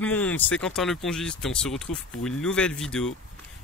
le monde, c'est Quentin le Pongiste et on se retrouve pour une nouvelle vidéo.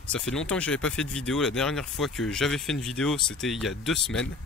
Ça fait longtemps que j'avais pas fait de vidéo, la dernière fois que j'avais fait une vidéo c'était il y a deux semaines.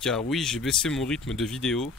Car oui, j'ai baissé mon rythme de vidéo.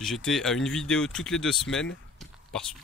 J'étais à une vidéo toutes les deux semaines,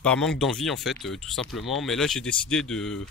par, manque d'envie en fait, euh, tout simplement. Mais là j'ai décidé de,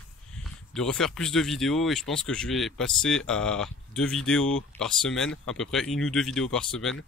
de refaire plus de vidéos et je pense que je vais passer à deux vidéos par semaine, à peu près une ou deux vidéos par semaine.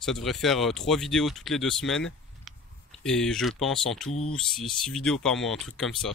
Ça devrait faire euh, trois vidéos toutes les deux semaines et je pense en tout 6 vidéos par mois, un truc comme ça.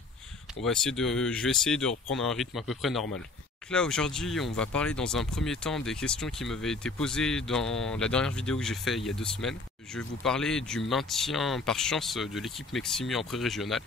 On va essayer de, je vais essayer de reprendre un rythme à peu près normal. Donc là aujourd'hui on va parler dans un premier temps des questions qui m'avaient été posées dans la dernière vidéo que j'ai fait il y a deux semaines. Je vais vous parler du maintien par chance de l'équipe Meximu en pré-régional,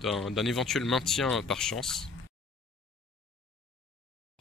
d'un éventuel maintien par chance.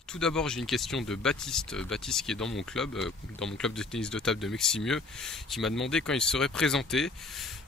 Tout d'abord, j'ai une question de Baptiste, Baptiste qui est dans mon club, euh, dans mon club de tennis de table de Meximieux, qui m'a demandé quand il serait présenté.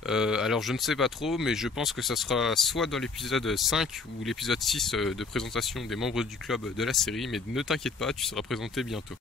Euh, alors je ne sais pas trop, mais je pense que ça sera soit dans l'épisode 5 ou l'épisode 6 euh, de présentation des membres du club de la série, mais ne t'inquiète pas, tu seras présenté bientôt.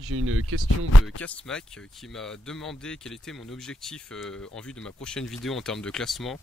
J'ai une question de Castmac qui m'a demandé quel était mon objectif euh, en vue de ma prochaine vidéo en termes de classement.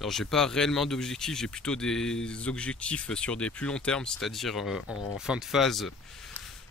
Alors j'ai pas réellement d'objectif, j'ai plutôt des objectifs sur des plus longs termes, c'est-à-dire en fin de phase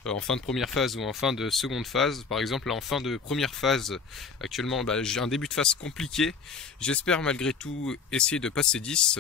euh, en fin de première phase ou en fin de seconde phase. Par exemple, en fin de première phase, actuellement, bah, j'ai un début de phase compliqué. J'espère malgré tout essayer de passer 10.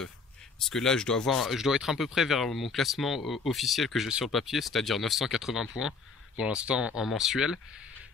Parce que là, je dois, avoir, je dois être à peu près vers mon classement euh, officiel que j'ai sur le papier, c'est-à-dire 980 points pour l'instant en mensuel.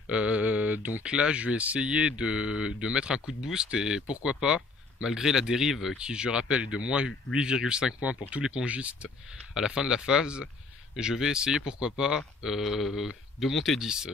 Euh, donc là, je vais essayer de, de, mettre un coup de boost et pourquoi pas, malgré la dérive qui, je rappelle, est de moins 8,5 points pour tous les pongistes à la fin de la phase, je vais essayer pourquoi pas euh, de monter 10,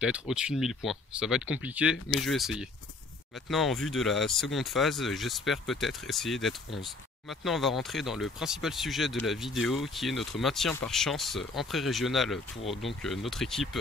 peut-être au-dessus de 1000 points. Ça va être compliqué, mais je vais essayer. Maintenant, en vue de la seconde phase, j'espère peut-être essayer d'être 11. Maintenant, on va rentrer dans le principal sujet de la vidéo, qui est notre maintien par chance en pré-régional pour donc notre équipe,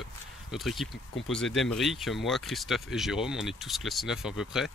notre équipe composée d'Emeric, moi, Christophe et Jérôme. On est tous classés 9 à peu près.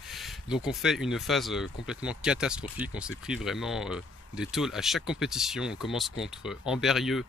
Donc, on fait une phase complètement catastrophique. On s'est pris vraiment euh, des tôles à chaque compétition. On commence contre Amberieux,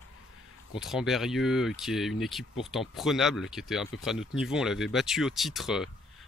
contre Amberieux, qui est une équipe pourtant prenable, qui était à peu près à notre niveau. On l'avait battu au titre euh,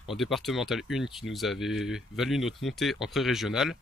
en départemental 1 qui nous avait valu notre montée en pré-régional.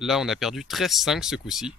Là, on a perdu 13-5 ce coup-ci.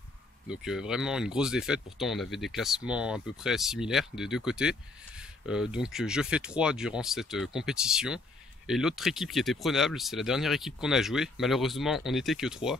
Donc euh, vraiment une grosse défaite. Pourtant, on avait des classements à peu près similaires des deux côtés. Euh, donc je fais 3 durant cette compétition. Et l'autre équipe qui était prenable, c'est la dernière équipe qu'on a jouée. Malheureusement, on n'était que 3.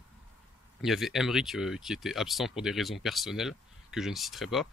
Il y avait Emric euh, qui était absent pour des raisons personnelles que je ne citerai pas.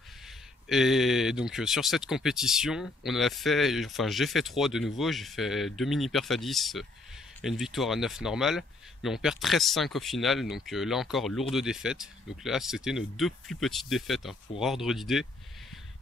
Et donc euh, sur cette compétition, on a fait, enfin j'ai fait 3 de nouveau, j'ai fait deux mini perf à 10 et une victoire à 9 normale, mais on perd 13-5 au final, donc euh, là encore lourde défaite. Donc là c'était nos deux plus petites défaites hein, pour ordre d'idée.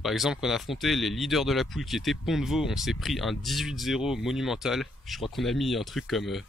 Par exemple, on a affronté les leaders de la poule qui étaient Pont de Vaux, on s'est pris un 18-0 monumental. Je crois qu'on a mis un truc comme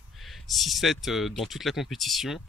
6-7 dans toute la compétition.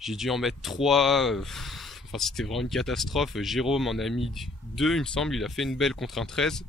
J'ai dû en mettre 3. Euh, enfin, c'était vraiment une catastrophe. Jérôme en a mis 2, il me semble. Il a fait une belle contre un 13.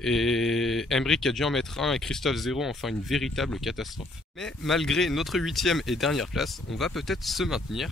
Et Embrick a dû en mettre 1 et Christophe 0. Enfin, une véritable catastrophe. Mais malgré notre huitième et dernière place, on va peut-être se maintenir.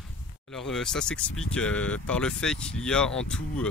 Alors euh, ça s'explique euh, par le fait qu'il y a en tout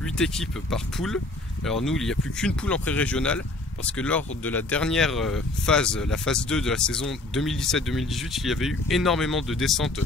8 équipes par poule. Alors nous, il n'y a plus qu'une poule en pré-régional parce que lors de la dernière euh, phase, la phase 2 de la saison 2017-2018, il y avait eu énormément de descentes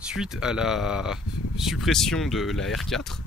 suite à la suppression de la R4.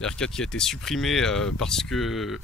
La R4 qui a été supprimée euh, parce que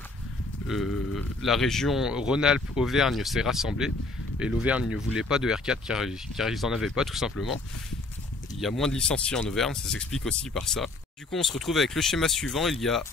euh, la région Rhône-Alpes-Auvergne s'est rassemblée et l'Auvergne ne voulait pas de R4 car, ils n'en avaient pas tout simplement. Il y a moins de licenciés en Auvergne, ça s'explique aussi par ça. Du coup, on se retrouve avec le schéma suivant. Il y a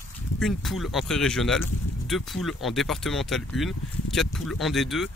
une poule en pré-régional, deux poules en départemental 1, quatre poules en D2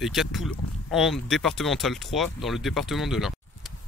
et quatre poules en départemental 3 dans le département de l'Ain.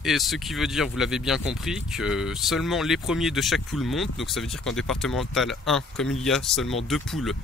Et ce qui veut dire, vous l'avez bien compris, que seulement les premiers de chaque poule montent. Donc ça veut dire qu'en départemental 1, comme il y a seulement deux poules,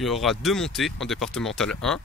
il y aura deux montées en départemental 1.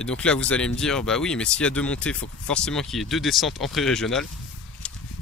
Et donc là, vous allez me dire, bah oui, mais s'il y a deux montées, il faut forcément qu'il y ait deux descentes en pré-régional.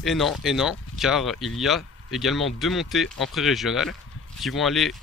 Et non, et non, car il y a également deux montées en pré-régional qui vont aller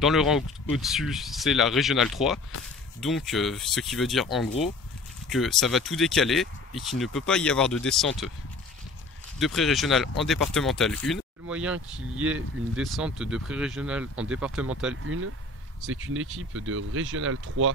dans le rang au-dessus, c'est la régionale 3. Donc, euh, ce qui veut dire en gros que ça va tout décaler et qu'il ne peut pas y avoir de descente de pré-régional en départemental 1. Le moyen qu'il y ait une descente de pré-régional en départemental 1, c'est qu'une équipe de régional 3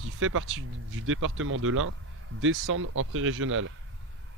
qui fait partie du département de l'Ain descendre en pré-régional.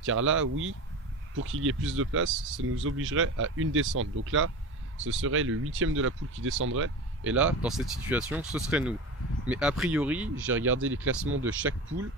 Car là, oui, pour qu'il y ait plus de place, ça nous obligerait à une descente. Donc là, ce serait le huitième de la poule qui descendrait. Et là, dans cette situation, ce serait nous. Mais a priori, j'ai regardé les classements de chaque poule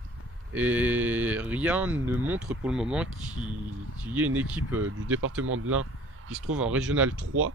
et rien ne montre pour le moment qu'il y ait une équipe euh, du département de l'Ain qui se trouve en régional 3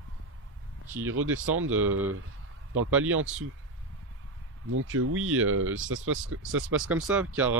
qui redescende euh, dans le palier en dessous. Donc euh, oui, ça se, passe, ça se passe comme ça, car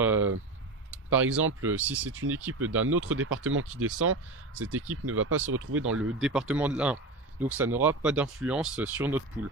par exemple, si c'est une équipe d'un autre département qui descend, cette équipe ne va pas se retrouver dans le département de l'Ain. Donc ça n'aura pas d'influence sur notre poule.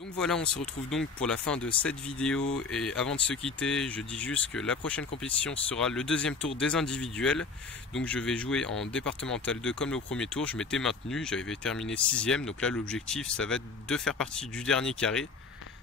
Donc voilà, on se retrouve donc pour la fin de cette vidéo et avant de se quitter, je dis juste que la prochaine compétition sera le deuxième tour des individuels. Donc je vais jouer en départemental 2 comme le premier tour, je m'étais maintenu, j'avais terminé sixième, donc là l'objectif ça va être de faire partie du dernier carré.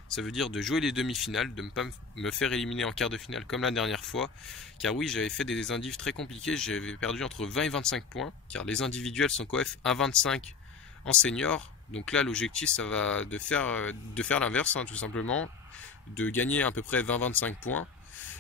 Ça veut dire de jouer les demi-finales, de ne pas me faire éliminer en quart de finale comme la dernière fois. Car oui, j'avais fait des individus très compliqués, j'avais perdu entre 20 et 25 points, car les individuels sont coef 1,25 en senior, donc là, l'objectif, ça va de faire, euh, l'inverse, hein, tout simplement, de gagner à peu près 20-25 points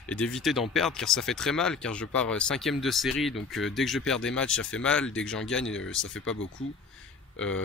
et d'éviter d'en perdre, car ça fait très mal, car je pars euh, cinquième de série, donc euh, dès que je perds des matchs, ça fait mal, dès que j'en gagne, ça fait pas beaucoup.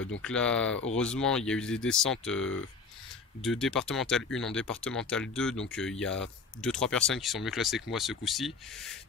donc là, heureusement, il y a eu des descentes de départemental 1 en départemental 2, donc il y a 2-3 personnes qui sont mieux classées que moi ce coup-ci.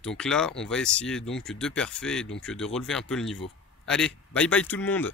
Donc là, on va essayer donc de perfer et donc de relever un peu le niveau. Allez, bye bye tout le monde